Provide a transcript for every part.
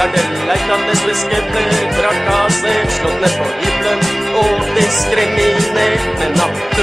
særdeles lesbiske ble brakt av sted, slått ned på himmelen og diskriminert med natt.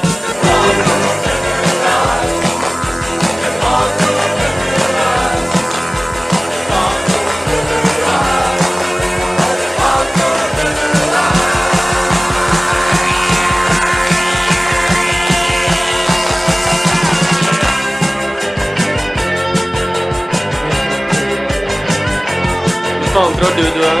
faen tror du du er?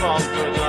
Faen tror du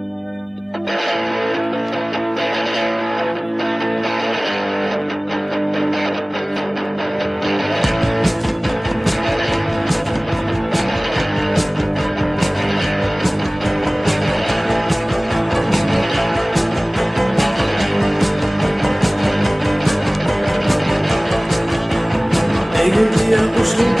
tus.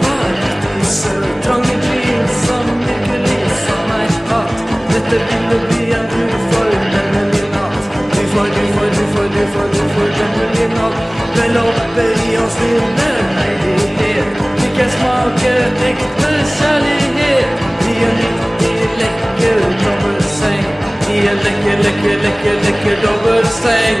leke leke leke leke dobbelseng.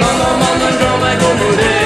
Mamma, mannen, dra meg om.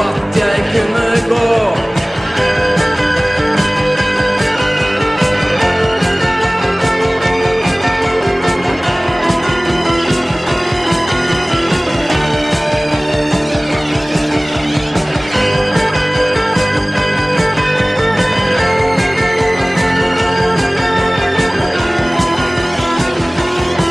are.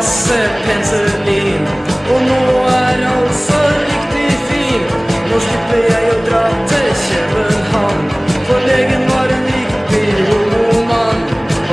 masse penicillin. Og nå er alt så riktig fin. Nå slipper jeg å dra til København. For legen var en riktig roman.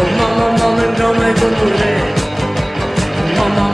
Og mamma, mannen ga meg gonoré. Mamma,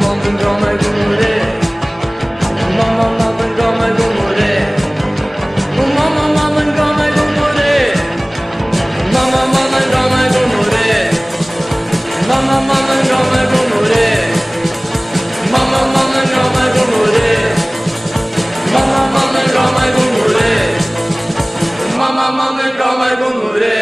মামা মামে রমায় বন্ধুরে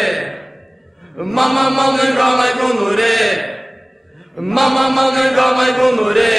মামা মামে রমায় বন্ধুরে মামা মামে রমায় বন্ধুরে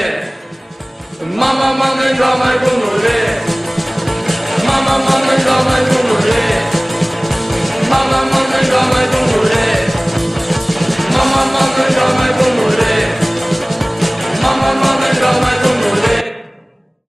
মামা মামে রমায় বন্ধুরে